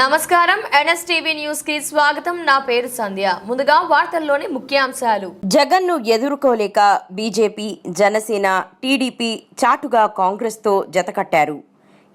నమస్కారం. ఎన్ఎస్టీవీ న్యూస్కి స్వాగతం. నా పేరు సంధ్య. ముందుగా వార్తల్లోని ముఖ్యాంశాలు. జగన్ను ఎదుర్కోలేక బీజేపీ జనసేన టీడీపీ చాటుగా కాంగ్రెస్తో జతకట్టారు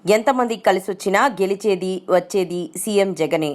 ఎంతమంది కలిసొచ్చినా గెలిచేది వచ్చేది సీఎం జగనే.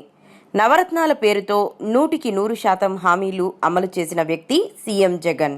నవరత్నాల పేరుతో నూటికి నూరు శాతం హామీలు అమలు చేసిన వ్యక్తి సీఎం జగన్.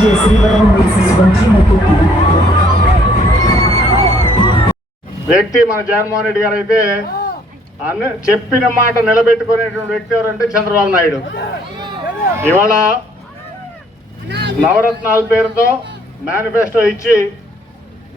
DJ శ్రీవరం వర్సెస్ వంచీనకుప్పి వ్యక్తి మన జగన్మోహన్ రెడ్డి గారు అయితే అన్న చెప్పిన మాట నిలబెట్టుకునేటువంటి వ్యక్తి ఎవరంటే చంద్రబాబు నాయుడు. ఇవాళ నవరత్నాల పేరుతో మేనిఫెస్టో ఇచ్చి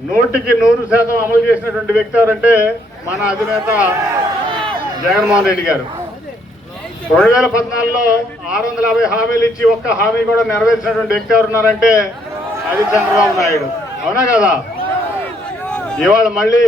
నూటికి నూరు శాతం అమలు చేసినటువంటి వ్యక్తి ఎవరంటే మన అధినేత జగన్మోహన్ రెడ్డి గారు. రెండు వేల పద్నాలుగులో ఆరు వందల యాభై హామీలు ఇచ్చి ఒక్క హామీ కూడా నెరవేర్చినటువంటి వ్యక్తి ఎవరున్నారంటే అది చంద్రబాబు నాయుడు. అవునా కదా? ఇవాళ మళ్ళీ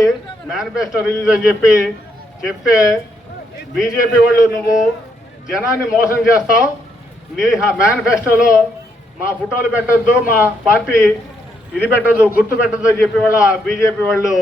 మేనిఫెస్టో రిలీజ్ అని చెప్పి చెప్తే బీజేపీ వాళ్ళు నువ్వు జనాన్ని మోసం చేస్తావు. నీ మేనిఫెస్టోలో మా ఫోటోలు పెట్టద్దు మా పార్టీ ఇది పెట్టద్దు గుర్తు పెట్టద్దు అని చెప్పి వాళ్ళ బీజేపీ వాళ్ళు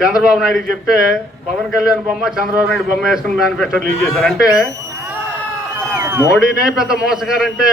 చంద్రబాబు నాయుడుకి చెప్తే పవన్ కళ్యాణ్ బొమ్మ చంద్రబాబు నాయుడు బొమ్మ వేసుకుని మేనిఫెస్టో రిలీజ్ చేశారు. అంటే మోడీనే పెద్ద మోసగారంటే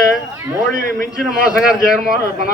మోడీని మించిన మోసగారు జగన్మోహన్ మన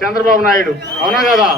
చంద్రబాబు నాయుడు. అవునా కదా?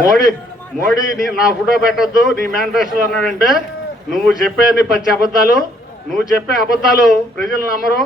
మోడీ మోడీ నీ నా ఫోటో పెట్టొద్దు నీ మేనిఫెస్టో అన్నాడంటే నువ్వు చెప్పే నీ పచ్చి అబద్ధాలు నువ్వు చెప్పే అబద్ధాలు ప్రజలు నమ్మరు.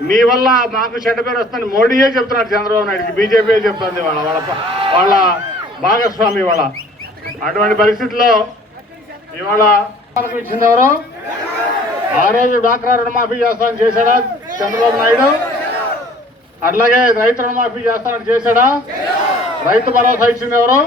నీ వల్ల మాకు చెడ్డ పేరు వస్తుంది. మోడీయే చెప్తున్నాడు చంద్రబాబు నాయుడుకి. బీజేపీ చెప్తుంది వాళ్ళ వాళ్ళ వాళ్ళ భాగస్వామి వాళ్ళ అటువంటి పరిస్థితుల్లో ఇవాళ ఇచ్చింది ఎవరు ఆ రోజు డాక్రా రుణమాఫీ చేస్తానని చేశాడా? చంద్రబాబు నాయుడు? అట్లాగే రైతు రుణమాఫీ చేస్తానని చేశాడా? రైతు భరోసా ఇచ్చింది ఎవరు?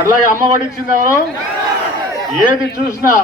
అట్లాగే అమ్మఒడి ఇచ్చింది ఎవరు? ఏది చూసినా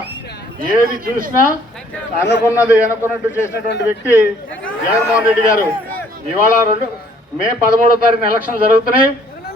ఏది చూసినా అనుకున్నది అనుకున్నట్టు చేసినటువంటి వ్యక్తి జగన్మోహన్ రెడ్డి గారు. ఇవాళ రెండు మే పదమూడో తారీఖున ఎలక్షన్ జరుగుతున్నాయి.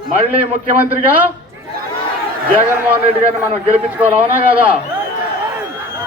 మళ్ళీ ముఖ్యమంత్రిగా జగన్మోహన్ రెడ్డి గారిని మనం గెలిపించుకోవాలి అవునా కదా?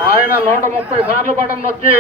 ఆయన నూట ముప్పై సార్లు బటన్ నొక్కి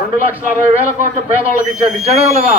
రెండు లక్షల అరవై వేల కోట్లు పేదవాళ్ళకి ఇచ్చాడు. ఇచ్చాడే లేదా?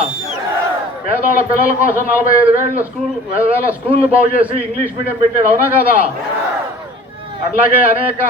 పేదవాళ్ళ పిల్లల కోసం నలభై ఐదు వేల స్కూల్ వేల స్కూళ్ళు బాగు చేసి ఇంగ్లీష్ మీడియం పెట్టాడు. అవునా కదా? అట్లాగే అనేక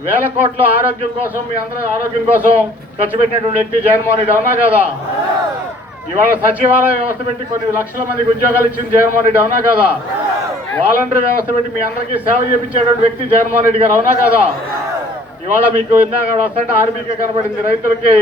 వేల కోట్ల ఆరోగ్యం కోసం మీ అందరూ ఆరోగ్యం కోసం ఖర్చు పెట్టినటువంటి వ్యక్తి జగన్మోహన్ రెడ్డి. అవునా కదా? ఇవాళ సచివాలయ వ్యవస్థ పెట్టి కొన్ని లక్షల మందికి ఉద్యోగాలు ఇచ్చింది జగన్మోహన్ రెడ్డి. అవునా కదా? వాలంటీర్ వ్యవస్థ పెట్టి మీ అందరికీ సేవ చేయించేటువంటి వ్యక్తి జగన్మోహన్ రెడ్డి గారు అవునా కదా? ఇవాళ మీకు ఇందాక వస్తుంటే ఆర్మీకే కనబడింది రైతులకి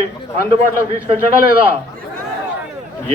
అందుబాటులోకి తీసుకొచ్చాడా లేదా?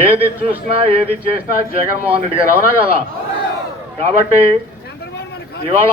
ఏది చూసినా ఏది చేసినా జగన్మోహన్ రెడ్డి గారు అవునా కదా? కాబట్టి ఇవాళ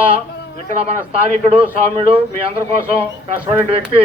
ఇక్కడ మన స్థానికుడు స్వామిడు మీ అందరి కోసం కష్టపడిన వ్యక్తి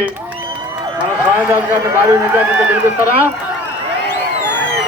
మన స్వామిదాస్ గారిని భారీ మెజార్టీతో గెలిపిస్తారా?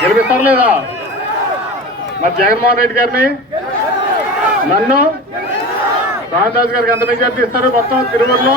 గెలిపిస్తారా లేదా? మరి జగన్మోహన్ రెడ్డి గారిని నన్ను స్వామిదాస్ గారికి ఎంత మెజార్టీ ఇస్తారు మొత్తం తిరుమలలో.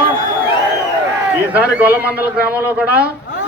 ఈసారి గొల్లమందల గ్రామంలో కూడా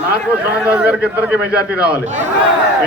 నాకు స్వామిదాస్ గారికి ఇద్దరికి మెజార్టీ రావాలి.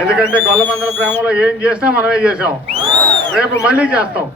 ఎందుకంటే గొల్లమందల గ్రామంలో ఏం చేసినా మనమే చేసాం రేపు మళ్ళీ చేస్తాం.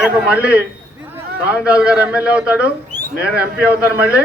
రేపు మళ్ళీ స్వామిదాస్ గారు ఎమ్మెల్యే అవుతాడు నేను ఎంపీ అవుతాను మళ్ళీ.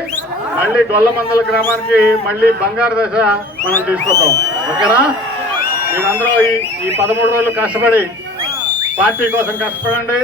మళ్ళీ గొల్లమందల గ్రామానికి మళ్ళీ బంగారు దశ మనం తీసుకొద్దాం ఓకేనా? మీరందరూ ఈ ఈ పదమూడు రోజులు కష్టపడి పార్టీ కోసం కష్టపడండి.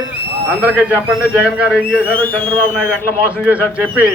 అందరికీ చెప్పండి. జగన్ గారు ఏం చేశారు? చంద్రబాబు నాయుడు ఎట్లా మోసం చేశారు చెప్పి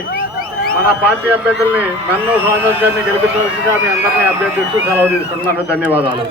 మన పార్టీ అభ్యర్థుల్ని నన్ను స్వాతంత్ర గారిని గెలిపించవలసిందిగా మీ అందరినీ అభ్యర్థిస్తూ సెలవు తీసుకుంటున్నాను. ధన్యవాదాలు.